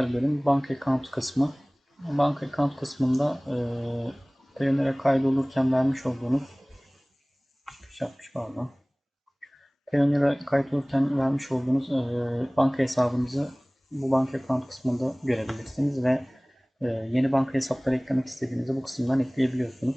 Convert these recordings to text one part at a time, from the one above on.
Diğer bölüm bank account kısmı. Bank account kısmında e, Payoneer'e kaydolurken vermiş olduğunuz çıkış yapmış pardon. Payoneer'e kaydolurken vermiş olduğunuz e, banka hesabınızı bu bank account kısmında görebilirsiniz ve e, yeni banka hesapları eklemek istediğinizde bu kısımdan ekleyebiliyorsunuz.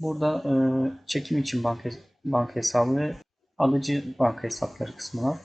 Burada e, çekim için banka, banka hesabı ve alıcı banka hesapları kısmı var.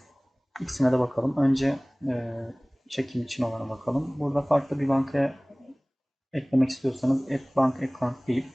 İkisine de bakalım. Önce e, çekim için olana bakalım. Burada farklı bir bankaya eklemek istiyorsanız Bank Account deyip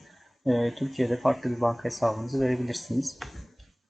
e, Türkiye'de farklı bir banka hesabınızı verebilirsiniz.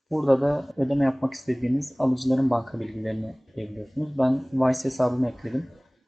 Burada da ödeme yapmak istediğiniz alıcıların banka bilgilerini ekleyebiliyorsunuz. Ben Vice hesabımı ekledim.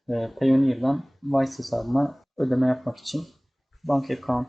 E, Payoneer'dan Vice hesabıma ödeme yapmak için bank account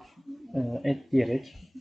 e, add diyerek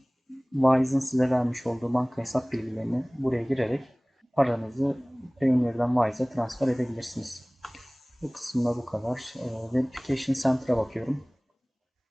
Wise'ın size vermiş olduğu banka hesap bilgilerini buraya girerek paranızı Payoneer'dan Wise'a transfer edebilirsiniz. Bu kısımda bu kadar. Ee, Verification Center'a bakıyorum.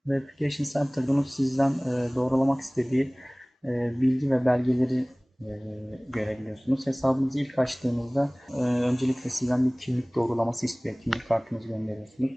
Verification Center bunu sizden e, doğrulamak istediği e, bilgi ve belgeleri e, görebiliyorsunuz. Hesabınızı ilk açtığınızda öncelikle sizden bir kimlik doğrulaması istiyor. Kimlik kartınızı gönderiyorsunuz.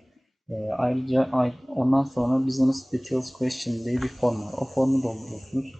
Ayrıca ay- ondan sonra Business Details Question diye bir form var. O formu dolduruyorsunuz.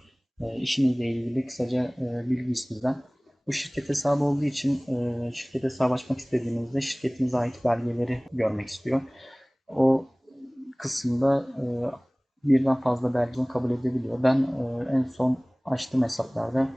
İşinizle ilgili kısaca bilgi sizden. Bu şirket hesabı olduğu için e, şirket hesabı açmak istediğinizde şirketinize ait belgeleri görmek istiyor. O kısımda e, birden fazla belgeyi kabul edebiliyor. Ben e, en son açtığım hesaplarda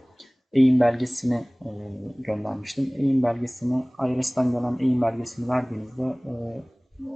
eğim belgesini e, göndermiştim. Eğim belgesini, IRS'ten gelen eğim belgesini verdiğinizde e,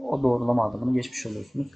o doğrulama adımını geçmiş oluyorsunuz.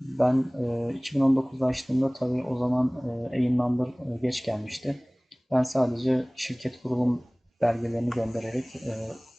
Ben e, 2019'da açtığımda tabii o zaman e, eğim number geç gelmişti. Ben sadece şirket kurulum belgelerini göndererek e,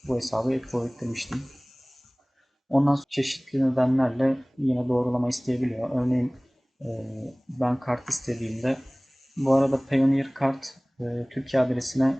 bu hesabı eklemiştim. Ondan sonra çeşitli nedenlerle yine doğrulama isteyebiliyor. Örneğin e, ben kart istediğimde bu arada Payoneer kart e, Türkiye adresine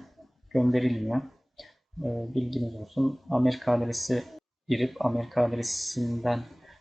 gönderilmiyor. E, bilginiz olsun. Amerika adresi girip Amerika adresinden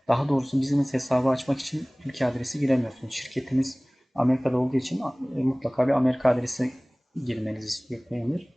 daha doğrusu business hesabı açmak için Türkiye adresi giremiyorsunuz. Şirketiniz Amerika'da olduğu için e, mutlaka bir Amerika adresi istiyor Payoneer.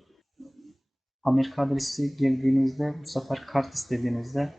Amerika adresi girdiğinizde bu sefer kart istediğinizde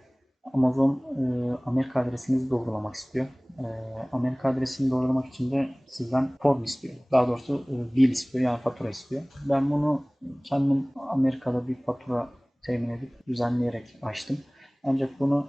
Amazon e, Amerika adresinizi doğrulamak istiyor. E, Amerika adresini doğrulamak için de sizden form istiyor. Daha doğrusu e, bill istiyor yani fatura istiyor. Ben bunu kendim Amerika'da bir fatura temin edip düzenleyerek açtım. Ancak bunu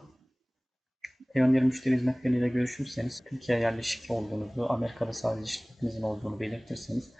Payoneer müşteri hizmetleriyle görüşürseniz, Türkiye yerleşik olduğunuzu, Amerika'da sadece şirketinizin olduğunu belirtirseniz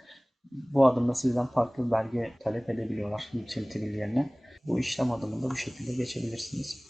bu adımda sizden farklı belge talep edebiliyorlar utility bill yerine. Bu işlem adımında bu şekilde geçebilirsiniz.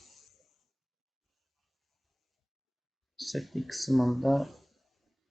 Setting kısmında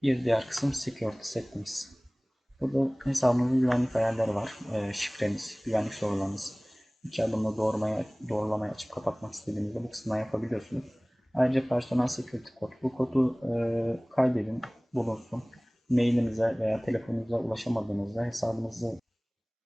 bir diğer kısım Security Settings. Burada hesabınızın güvenlik ayarları var. E, şifreniz, güvenlik sorularınız. İki adımda doğrulamaya, doğrulamaya açıp kapatmak istediğinizde bu kısımdan yapabiliyorsunuz. Ayrıca personel security kod. Bu kodu e, kaydedin, bulunsun. Mailinize veya telefonunuza ulaşamadığınızda hesabınızı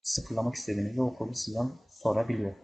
sıfırlamak istediğinizde o kodu sizden sorabiliyor.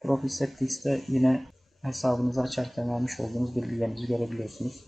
Profil Settings'te yine hesabınızı açarken vermiş olduğunuz bilgilerinizi görebiliyorsunuz.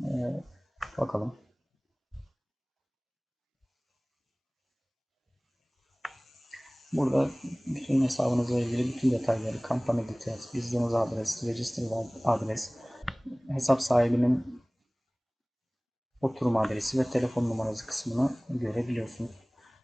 Ee, bakalım. Burada bütün hesabınızla ilgili bütün detayları, company details, business adres, register adres, hesap sahibinin oturum adresi ve telefon numarası kısmını görebiliyorsunuz.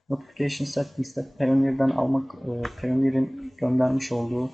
Notification Settings'te Payoneer'den almak, e, Payoneer'in göndermiş olduğu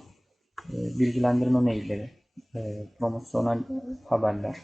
e, bilgilendirme mailleri, e, promosyonel haberler,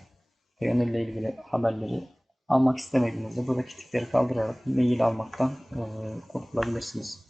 Payoneer ile ilgili haberleri almak istemediğinizde buradaki tikleri kaldırarak mail almaktan e, kurtulabilirsiniz.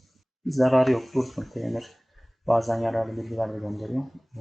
Bir zararı yok, dursun Payoneer. Bazen yararlı bilgiler de gönderiyor. E,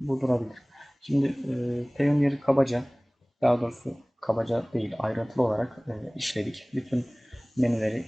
bu durabilir. Şimdi e, Payoneer'i kabaca, daha doğrusu kabaca değil, ayrıntılı olarak e, işledik. Bütün menüleri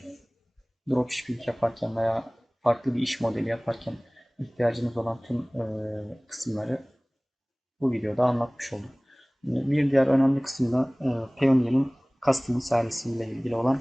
dropshipping yaparken veya farklı bir iş modeli yaparken ihtiyacınız olan tüm e, kısımları bu videoda anlatmış oldum. Bir diğer önemli kısım da e, Payoneer'in Customer Service ile ilgili olan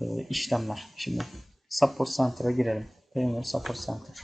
e, işlemler. Şimdi Support Center'a girelim. Payoneer Support Center.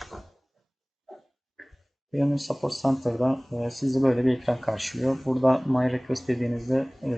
Payoneer Support Center'da e, sizi böyle bir ekran karşılıyor. Burada My Request dediğinizde e,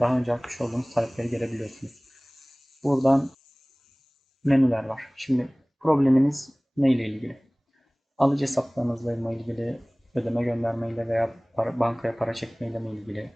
daha önce atmış olduğunuz talepleri görebiliyorsunuz. Buradan menüler var. Şimdi probleminiz ne ile ilgili? alıcı hesaplarınızla ilgili, ödeme göndermeyle veya para, bankaya para çekmeyle mi ilgili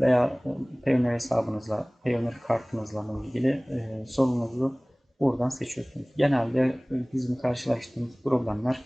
veya e, Payoneer hesabınızla, Payoneer kartınızla mı ilgili e, sorununuzu buradan seçiyorsunuz. Genelde e, bizim karşılaştığımız problemler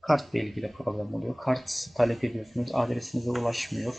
kartla ilgili problem oluyor. Kart talep ediyorsunuz, adresinize ulaşmıyor.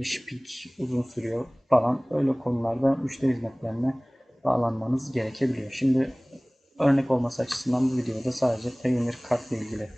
E, Shipping uzun sürüyor falan. Öyle konularda müşteri hizmetlerine bağlanmanız gerekebiliyor. Şimdi örnek olması açısından bu videoda sadece Payoneer kartla ilgili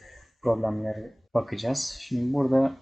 problemlere bakacağız. Şimdi burada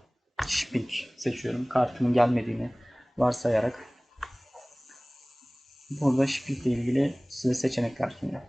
shipping seçiyorum. Kartımın gelmediğini varsayarak burada shipping ile ilgili size seçenekler sunuyor.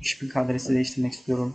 Shipping adresi değiştirmek istiyorum.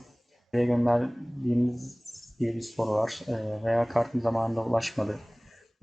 Buraya gönderdiğiniz diye bir soru var. Ee, Veya kartım zamanında ulaşmadı.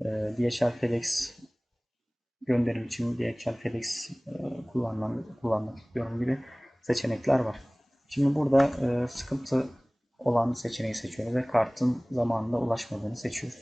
Ee, DHL FedEx gönderim için DHL FedEx e, kullanmak, kullanmak istiyorum gibi seçenekler var. Şimdi burada e, sıkıntı olan seçeneği seçiyoruz ve kartın zamanında ulaşmadığını seçiyoruz.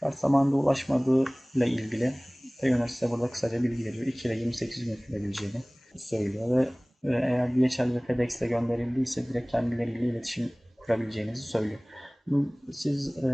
Kart zamanında ulaşmadığı ile ilgili Payoneer size burada kısaca bilgi veriyor. 2 ile 28 gün sürebileceğini söylüyor ve eğer DHL ve FedEx ile gönderildiyse direkt kendileriyle iletişim kurabileceğinizi söylüyor. Siz e,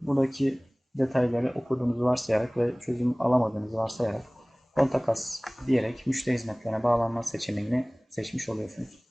buradaki detayları okuduğunuzu varsayarak ve çözüm alamadığınızı varsayarak kontak as diyerek müşteri hizmetlerine bağlanma seçeneğini seçmiş oluyorsunuz.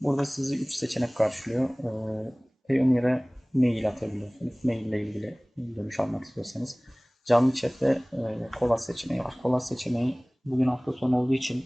Burada sizi 3 seçenek karşılıyor. Ee, Payoneer'e mail atabiliyorsunuz. Mail ile ilgili dönüş almak istiyorsanız. Canlı chat ve e, Kolas seçeneği var. Kolas seçeneği bugün hafta sonu olduğu için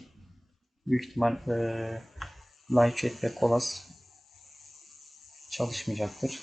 büyük ihtimal e, live chat ve Kolas çalışmayacaktır.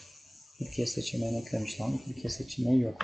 Türkiye seçeneğini eklemişler ama Türkiye seçeneği yok.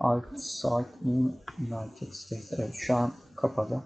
Outside in United States. Evet şu an kapadı.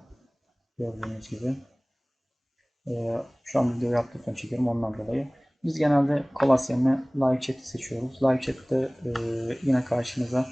Gördüğünüz gibi. Ee, şu an videoyu hafta sonu çekiyorum ondan dolayı. Biz genelde Kolas yerine live chat'i seçiyoruz. Live chat'te e, yine karşınıza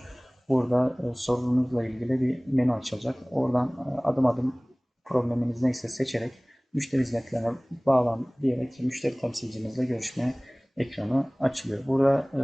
burada e, sorunuzla ilgili bir menü açılacak. Oradan e, adım adım probleminiz neyse seçerek müşteri hizmetlerine bağlan diyerek müşteri temsilcimizle görüşmeye ekranı açılıyor. Burada e,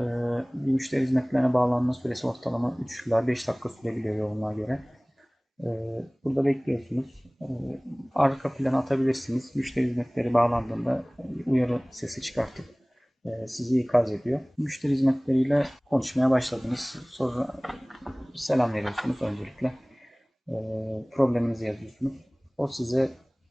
bir müşteri hizmetlerine bağlanma süresi ortalama 3 ila 5 dakika sürebiliyor yoğunluğa göre. E, burada bekliyorsunuz. E, arka plana atabilirsiniz. Müşteri hizmetleri bağlandığında uyarı sesi çıkartıp e, sizi ikaz ediyor. Müşteri hizmetleriyle konuşmaya başladınız. Sonra selam veriyorsunuz öncelikle. E, probleminizi yazıyorsunuz. O size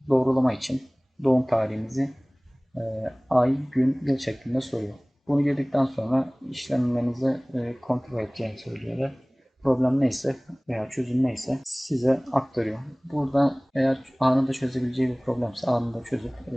doğrulama için doğum tarihinizi e, ay, gün, yıl şeklinde soruyor. Bunu girdikten sonra işlemlerinizi e, kontrol edeceğini söylüyor problem neyse veya çözüm neyse size aktarıyor. Burada eğer anında çözebileceği bir problemse anında çözüp e,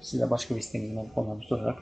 size başka bir isteğiniz olup olmadığını sorarak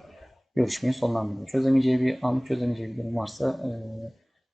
görüşmeyi sonlandırıyor. Çözemeyeceği bir anlık çözemeyeceği bir durum varsa e,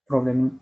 problemin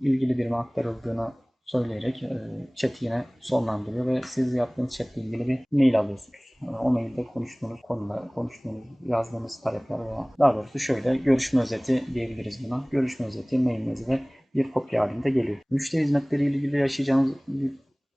ilgili birime aktarıldığını söyleyerek e, chat'i yine sonlandırıyor ve siz yaptığınız chat ile ilgili bir mail alıyorsunuz. E, O mailde konuştuğunuz konular, konuştuğunuz, yazdığınız talepler veya daha doğrusu şöyle görüşme özeti diyebiliriz buna. Görüşme özeti mailinize bir kopya halinde geliyor. Müşteri hizmetleri ile ilgili yaşayacağınız bir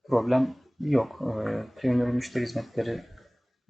problem yok. E, Payoneer müşteri hizmetleri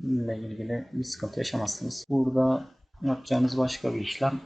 ile ilgili bir sıkıntı yaşamazsınız. Burada yapacağınız başka bir işlem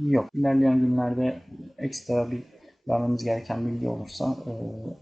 yok. İlerleyen günlerde ekstra bir vermemiz gereken bilgi olursa e,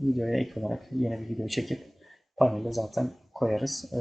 videoya ek olarak yeni bir video çekip panelde zaten koyarız. E,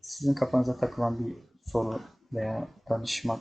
sizin kafanıza takılan bir soru veya danışmak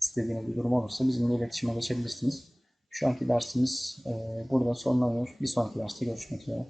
istediğiniz bir durum olursa bizimle iletişime geçebilirsiniz. Şu anki dersimiz e, burada sonlanıyor. Bir sonraki derste görüşmek üzere.